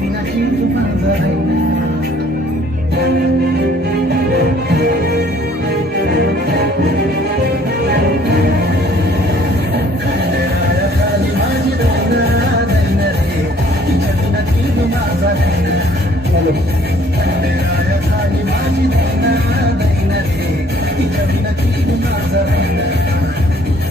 I'm not sure if I'm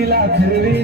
तिला खरवी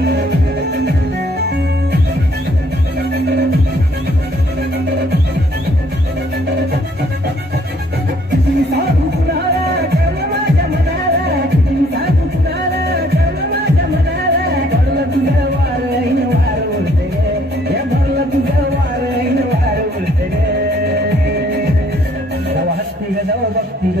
बघती ग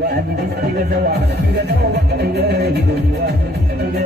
वाणी दिसती ग जवा बघती ग वाणी दिसती ग.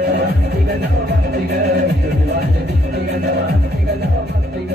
बघती ग वाणी दिसती ग जवा बघती ग.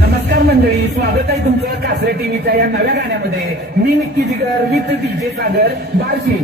नमस्कार मंडळी स्वागत आहे तुमचं कासरे टीव्हीच्या या नव्या गाण्यामध्ये. मी निक्की जिगर विथ डीजे सागर बार्शी.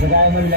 सगाय म्हणलं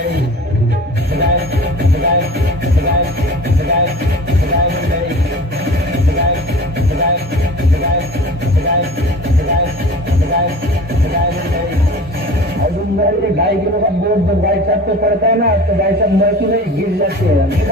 अजून जर ते गाय गेलो का बोट जर गायच्या ते पडताय ना तर गायच्या मळती नाही गिर जाते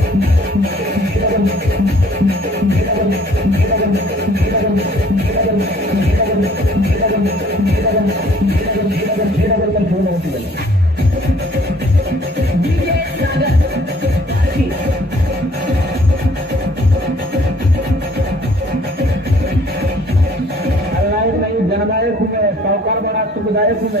जननायक हुए मैं सावकार बड़ा सुखदायक हुए।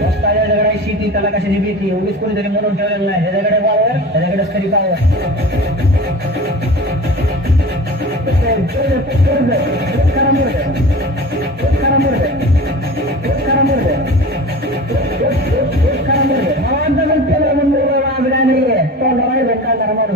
मैं त्याला कशाची भीती उगीच कोणीतरी म्हणून ठेवलेलं नाही. ह्याच्याकडे पावर. ह्याच्याकडेच खरी पावर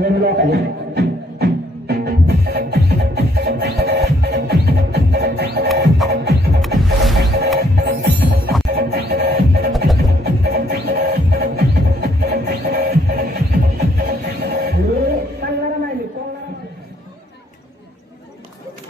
上にどうかね。